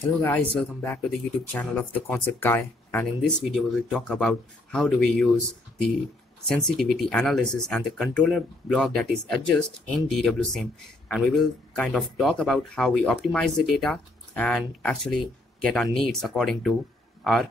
Hello guys, welcome back to the YouTube channel of the Concept Guy. And in this video we will talk about how do we use the sensitivity analysis and the controller block that is adjust in DWSIM and we will kind of talk about how we optimize the data and actually get our needs according to our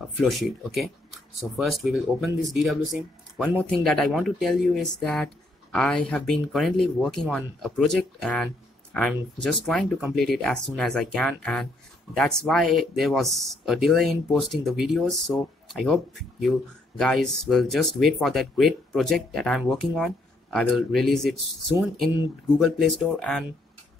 uh, flow sheet okay? So first we will open this DWSIM one more thing that I want to tell you is that I have been currently working on a project and I'm just trying to complete it as soon as I can and that's why there was a delay in posting the videos so I hope you guys will just wait for that great project that I'm working on. I will release it soon in Google Play Store and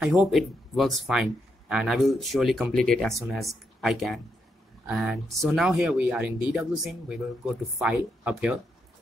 I hope it works fine and I will surely complete it as soon as I can. And so now here we are in DWSIM we will go to file up here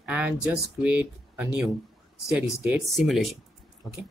and just create a new steady state simulation okay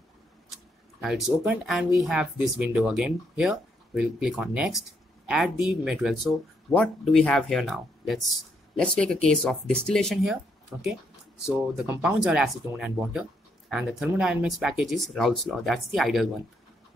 now it's opened and we have this window again here. We'll click on next. Add the material. So what do we have here now? Let's let's take a case of distillation here. Okay. So the compounds are acetone and water and the thermodynamics package is Raoult's law. That's the ideal one.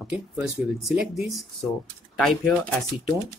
Okay. First we will select this so type here acetone.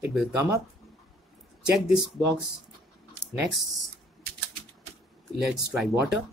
It will come up. Check this box. Next. Let's try water.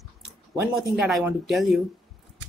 One more thing that i want to tell you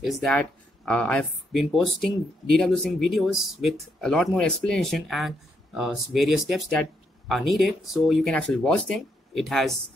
is that uh, i've been posting dwsim videos with a lot more explanation and uh, various steps that are needed. So you can actually watch them. It has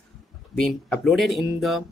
been uploaded in the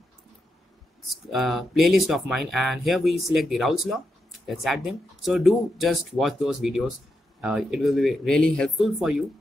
uh, playlist of mine and here we select the Raoult's law. Let's add them. So do just watch those videos. Uh, it will be really helpful for you.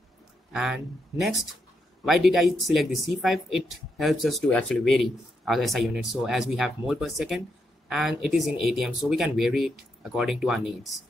And next why did I select the C5? It helps us to actually vary our SI units. So as we have mole per second and it is in ATM, so we can vary it according to our needs.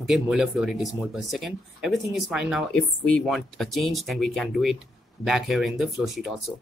Okay, molar flow rate is mole per second. Everything is fine now. If we want a change, then we can do it back here in the flow sheet also.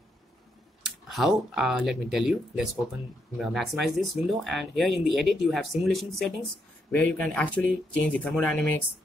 How? Uh, let me tell you. Let's open, uh, maximize this window. And here in the edit, you have simulation settings where you can actually change the thermodynamics,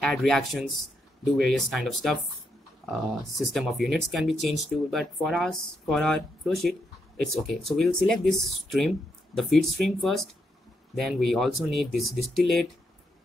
add reactions, do various kind of stuff uh, system of units can be changed too but for us for our flow sheet it's okay so we'll select this stream the feed stream first then we also need this distillate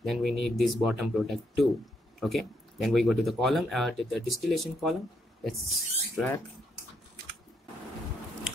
then we need this bottom product too okay? Then we go to the column uh, the distillation column. Let's drag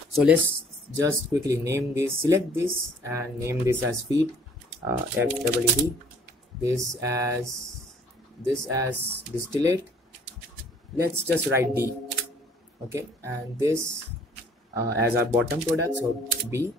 so let's just quickly name this select this and name this as feed uh, fwd this as this as distillate. Let's just write d okay? And this uh, as our bottom product so b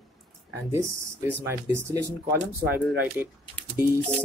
and this is my distillation column so i will write it dc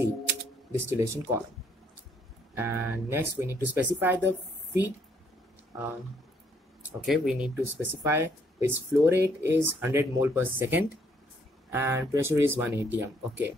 distillation column and next we need to specify the feed um, okay we need to specify its flow rate is 100 mole per second and pressure is 1 atm okay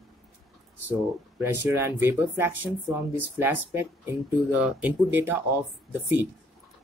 so pressure and vapor fraction from this flash spec into the input data of the feed.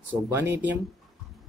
So 1 atm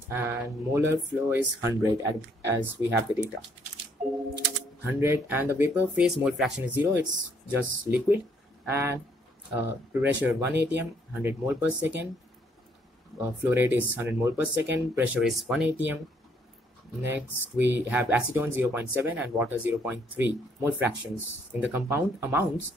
and molar flow is 100 as we have the data. 100 and the vapor phase mole fraction is 0 it's just liquid. And uh, pressure 1 atm 100 mole per second. Uh, flow rate is 100 mole per second. Pressure is 1 atm Next, we have acetone 0.7 and water 0.3 mole fractions. In the compound amounts,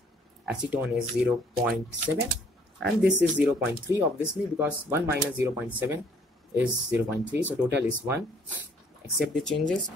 acetone is 0.7 and this is 0.3 obviously because 1 minus 0.7 is 0.3 so total is 1 accept the changes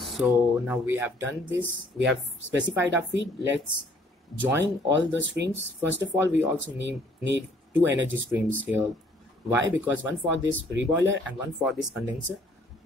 so now we have done this. We have specified our feed. Let's join all the streams. First of all we also need need two energy streams here. Why? Because one for this reboiler and one for this condenser.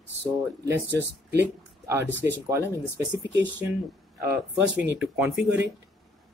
So let's just click our distillation column. In the specification uh, first we need to configure it.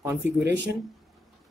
Configuration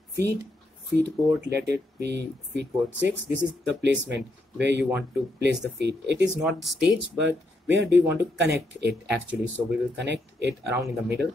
feed feed port let it be feed port 6 this is the placement where you want to place the feed. It is not stage but where do you want to connect it actually? So we will connect it around in the middle.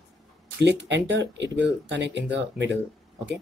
Click enter it will connect in the middle okay?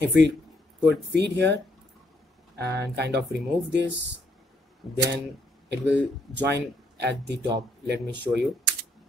If we put feed here and kind of remove this then it will join at the top. Let me show you.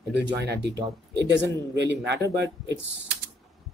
It will join at the top. It doesn't really matter but it's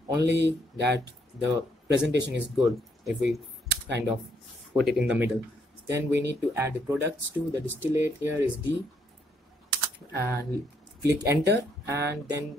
only that the presentation is good if we kind of put it in the middle. Then we need to add the products to. The distillate here is d and click enter and then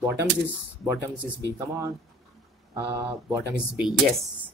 bottoms is bottoms is b. Come on. Uh, bottom is b. Yes.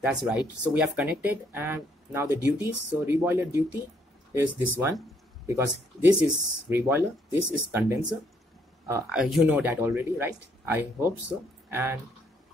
That's right. So we have connected and now the duties so reboiler duty is this one because this is reboiler this is condenser. Uh, you know that already right? I hope so. And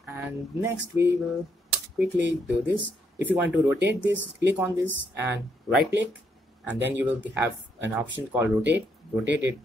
and next we will quickly do this. If you want to rotate this click on this and right click and then you will have an option called rotate rotate it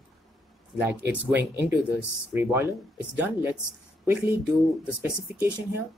like it's going into this reboiler. It's done. Let's quickly do the specification here.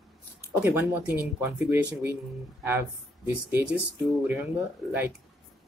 Okay one more thing in configuration. We have these stages to remember like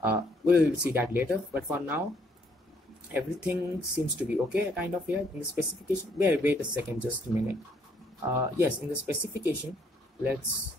uh, we'll see that later. But for now everything seems to be okay kind of here. In the specification wait wait a second just a minute. Uh, yes in the specification let's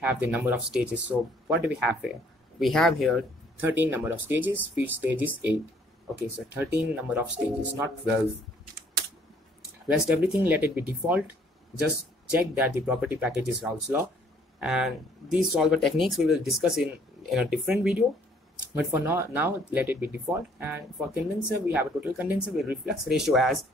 have the number of stages. So what do we have here? We have here 13 number of stages. Each stage is 8 okay so 13 number of stages not 12 rest everything let it be default. Just check that the property package is Raoult's law. And these solver techniques we will discuss in in a different video. But for now now let it be default. And for condenser we have a total condenser with reflux ratio as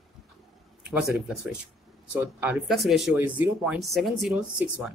what's the reflux ratio? So our reflux ratio is 0 0.7061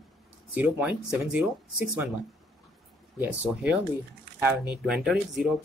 0 0.70611 yes so here we have need to enter it 0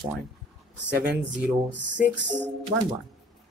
0.70611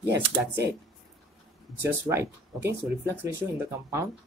yes that's it. Just right. Okay so reflux ratio in the compound.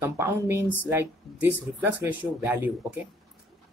Compound means like this reflux ratio value okay?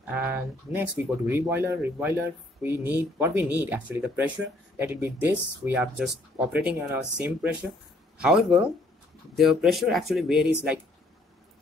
And next we go to reboiler. Reboiler we need what we need actually the pressure let it be this. We are just operating on our same pressure. However the pressure actually varies like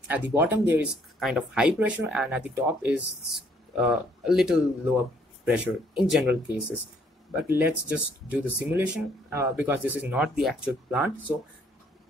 at the bottom there is kind of high pressure and at the top is uh, a little lower pressure in general cases but let's just do the simulation uh, because this is not the actual plant. So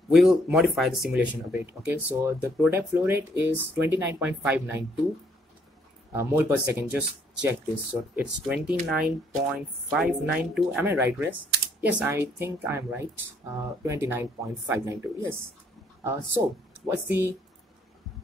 we will modify the simulation a bit okay? So the product flow rate is 29.592 uh, mole per second. Just check this. So it's 29.592 am i right Res? yes i think i'm right. Uh, 29.592 yes. Uh, so what's the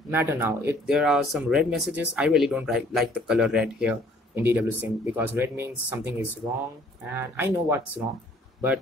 matter now? If there are some red messages. I really don't like the color red here in dwsim because red means something is wrong and i know what's wrong. But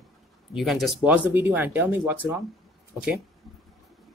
you can just pause the video and tell me what's wrong okay?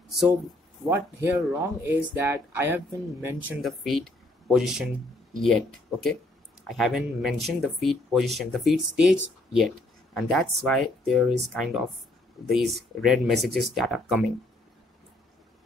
So what here wrong is that i haven't mentioned the feed position yet okay? I haven't mentioned the feed position the feed stage yet. And that's why there is kind of these red messages that are coming.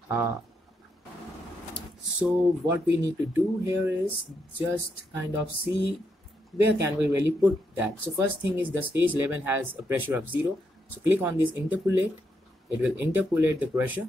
Uh, so what we need to do here is just kind of see where can we really put that. So first thing is the stage 11 has a pressure of zero. So click on this interpolate. It will interpolate the pressure.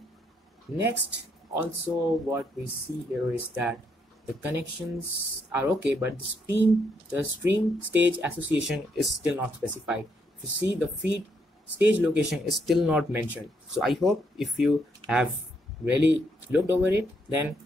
Next also what we see here is that the connections are okay but the stream the stream stage association is still not specified. If you see the feed stage location is still not mentioned. So i hope if you have really looked over it then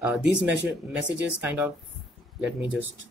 uh, these messages kind of let me just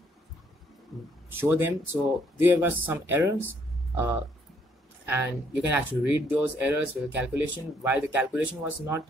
show them. So there was some errors uh, and you can actually read those errors with the calculation. While the calculation was not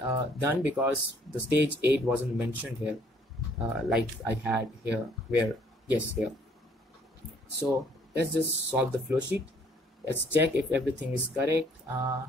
uh, done because the stage 8 wasn't mentioned here uh, like I had here where yes here. So let's just solve the flow sheet. Let's check if everything is correct. Uh,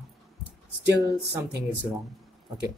still something is wrong. Okay.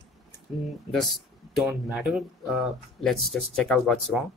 Mm, don't matter. Uh, let's just check out what's wrong.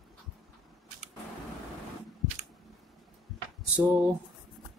So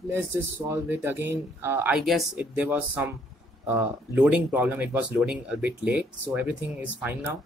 let's just solve it again. Uh, I guess it, there was some uh, loading problem. It was loading a bit late. So everything is fine now.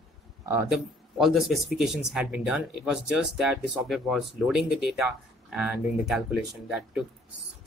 Uh, the all the specifications had been done. It was just that the software was loading the data and doing the calculation that took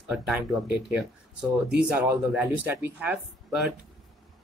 a time to update here. So these are all the values that we have, but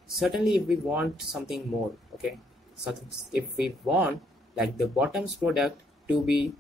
certainly if we want something more, okay, so if we want like the bottoms product to be,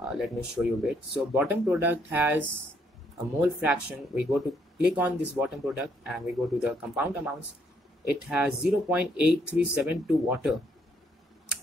uh, let me show you a bit. So bottom product has a mole fraction. We go to click on this bottom product and we go to the compound amounts. It has 0.8372 water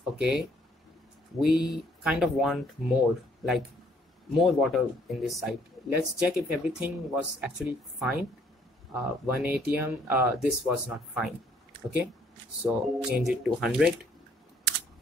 okay we kind of want more like more water in this site let's check if everything was actually fine uh, 1 atm uh, this was not fine okay so change it to 100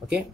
okay?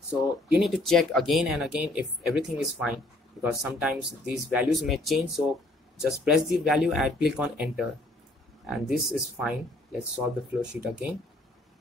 So you need to check again and again if everything is fine because sometimes these values may change. So just press the value and click on enter. And this is fine. Let's solve the flow sheet again.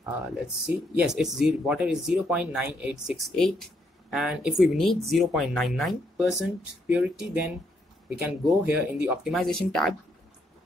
Uh, let's see. Yes it's zero water is 0.9868 and if we need 0.99 percent purity then we can go here in the optimization tab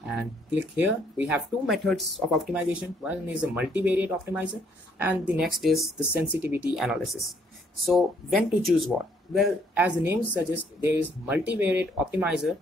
and click here. We have two methods of optimization. One is a multivariate optimizer and the next is the sensitivity analysis. So when to choose what? Well as the name suggests there is multivariate optimizer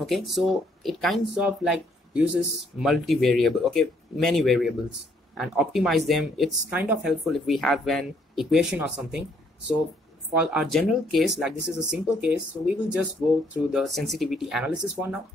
okay? So it kinds of like uses multivariable okay many variables and optimize them. It's kind of helpful if we have an equation or something. So for our general case like this is a simple case so we will just go through the sensitivity analysis for now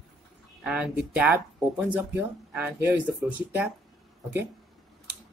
and the tab opens up here. And here is the flowsheet tab. Okay?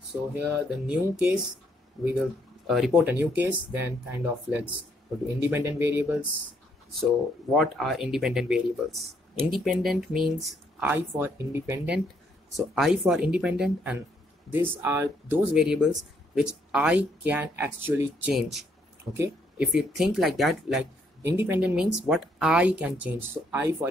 So here the new case we will uh, report a new case. Then kind of let's go to independent variables. So what are independent variables? Independent means i for independent. So i for independent and these are those variables which i can actually change. Okay? If you think like that like independent means what i can change. So i for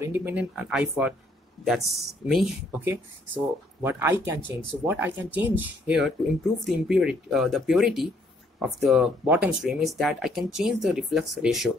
independent and i for that's me okay? So what i can change so what i can change here to improve the impurity uh, the purity of the bottom stream is that i can change the reflux ratio.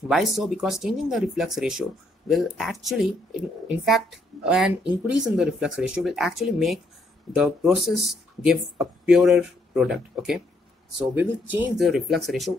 Why so? Because changing the reflux ratio will actually in, in fact an increase in the reflux ratio will actually make the process give a purer product okay? So we will change the reflux ratio.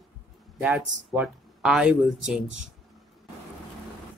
That's what i will change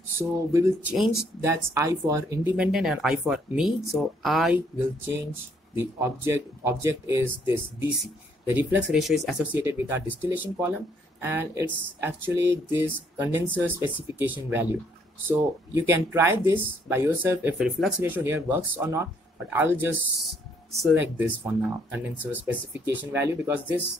so we will change. That's i for independent and i for me. So i will change the object. Object is this dc the reflux ratio is associated with our distillation column and it's actually this condenser specification value. So you can try this by yourself if reflux ratio here works or not but i'll just select this for now condenser specification value because this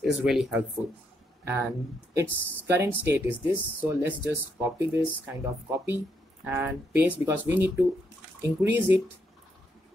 is really helpful and its current state is this. So let's just copy this kind of copy and paste because we need to increase it.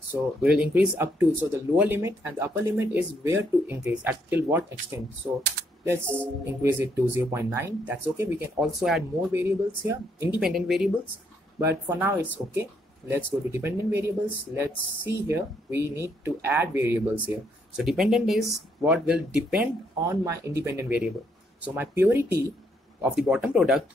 So we will increase up to so the lower limit and the upper limit is where to increase at till what extent. So let's increase it to 0.9 that's okay. We can also add more variables here independent variables. But for now it's okay. Let's go to dependent variables. Let's see here. We need to add variables here. So dependent is what will depend on my independent variable so my purity of the bottom product,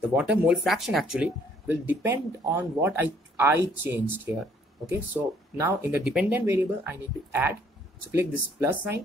the water mole fraction actually will depend on what I, I changed here. Okay, so now in the dependent variable, I need to add. So click this plus sign.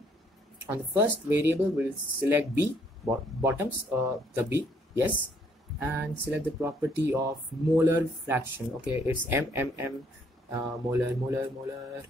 On the first variable, we'll select B, bottoms, uh, the B, yes. And select the property of molar fraction. Okay, it's M, M, M, uh, molar, molar, molar,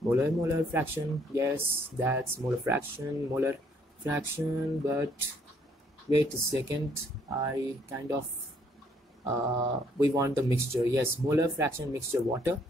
molar, molar fraction. Yes, that's molar fraction, molar fraction, but wait a second. I kind of uh, we want the mixture. Yes molar fraction mixture water.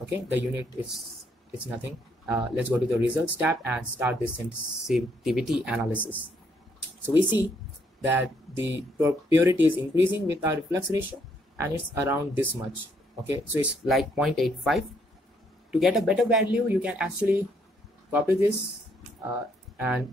Okay the unit is it's nothing. Uh, let's go to the results tab and start this sensitivity analysis. So we see that the purity is increasing with our reflux ratio and it's around this much. Okay so it's like 0.85 to get a better value you can actually copy this uh, and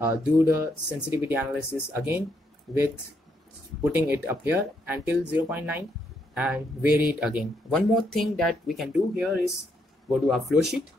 uh, do the sensitivity analysis again with putting it up here until 0.9 and vary it again. One more thing that we can do here is go to our flow sheet.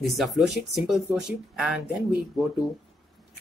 This is a flow sheet simple flow sheet and then we go to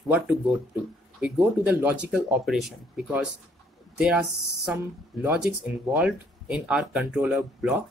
what to go to. We go to the logical operation because there are some logics involved in our controller block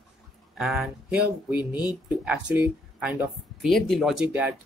and here we need to actually kind of create the logic that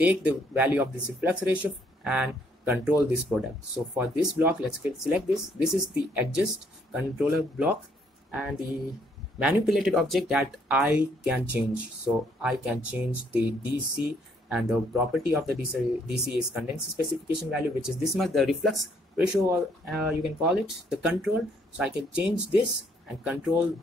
take the value of this reflux ratio and control this product. So for this block let's select this. This is the adjust controller block and the manipulated object that I can change. So I can change the DC and the property of the DC, DC is condenser specification value which is this much. The reflux ratio uh, you can call it the control. So I can change this and control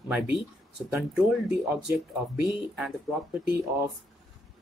my B. So control the object of B and the property of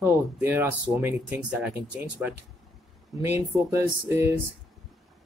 oh there are so many things that I can change but main focus is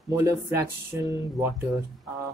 molar fraction water. Uh,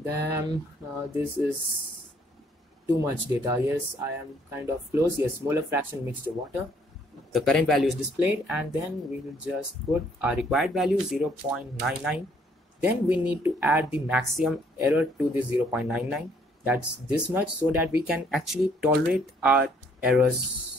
damn uh, this is too much data. Yes I am kind of close. Yes molar fraction mixture water. The current value is displayed and then we will just put our required value 0.99 then we need to add the maximum error to the 0.99 that's this much so that we can actually tolerate our errors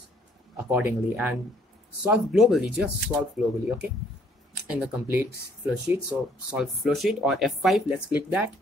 accordingly. And solve globally just solve globally okay? In the complete flow sheet so solve flow sheet or f5 let's click that.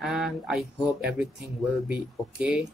And i hope everything will be okay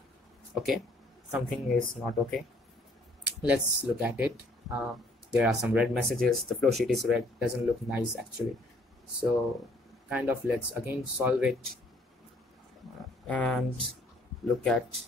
okay? Something is not okay. Let's look at it. Uh, there are some red messages. The flow sheet is red. Doesn't look nice actually. So kind of let's again solve it. And look at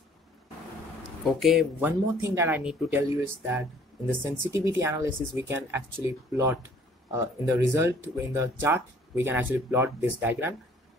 okay one more thing that i need to tell you is that in the sensitivity analysis we can actually plot uh, in the result in the chart we can actually plot this diagram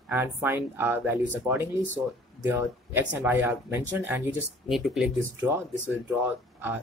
and find our values accordingly. So the x and y are mentioned and you just need to click this draw. This will draw a,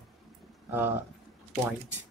a point.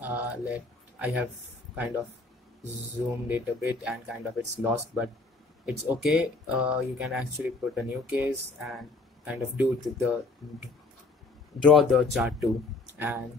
Uh, let i have kind of zoomed it a bit and kind of it's lost but it's okay. Uh, you can actually put a new case and kind of do the draw the chart too and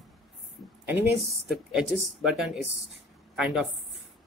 anyways the adjust button is kind of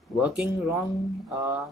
working wrong. Uh,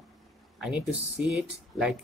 I need to see it. Like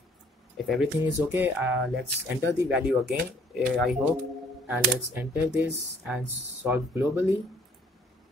if everything is okay uh, let's enter the value again. Uh, I hope. And let's enter this and solve globally.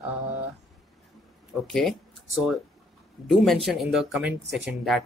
Uh, okay. So do mention in the comment section that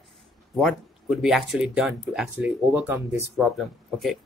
what could be actually done to actually overcome this problem. Okay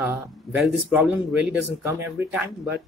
uh, well this problem really doesn't come every time but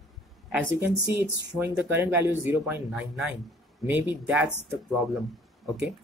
as you can see it's showing the current value is 0.99 maybe that's the problem okay?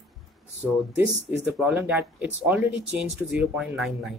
So this is the problem that it's already changed to 0.99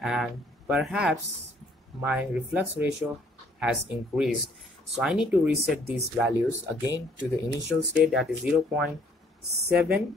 and perhaps my reflux ratio has increased. So I need to reset these values again to the initial state that is 0.7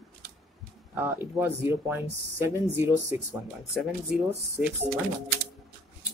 uh, it was 0.70611 70611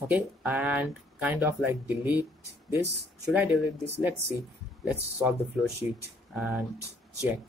okay and kind of like delete this. Should I delete this? Let's see. Let's solve the flow sheet and check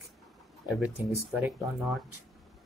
everything is correct or not.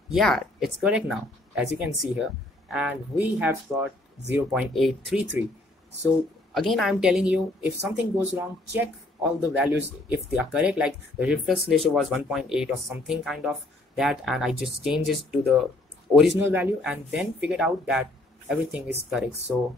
Yeah it's correct now as you can see here. And we have got 0.833 so again i'm telling you if something goes wrong check all the values. If they are correct like the reflux ratio was 1.8 or something kind of that and i just change it to the original value and then figured out that everything is correct. So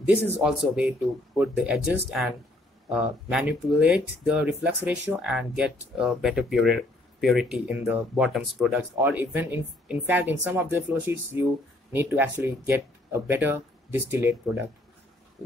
this is also a way to put the adjust and uh, manipulate the reflux ratio and get a better pure, purity in the bottoms products or even in, in fact in some of the flow sheets you need to actually get a better distillate product.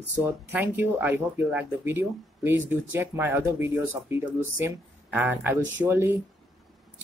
So thank you. I hope you like the video. Please do check my other videos of DWSIM and i will surely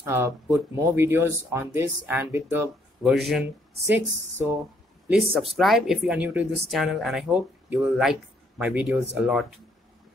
uh, put more videos on this and with the version 6 so please subscribe if you are new to this channel and i hope you will like my videos a lot.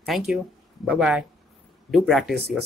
Thank you. Bye bye do practice your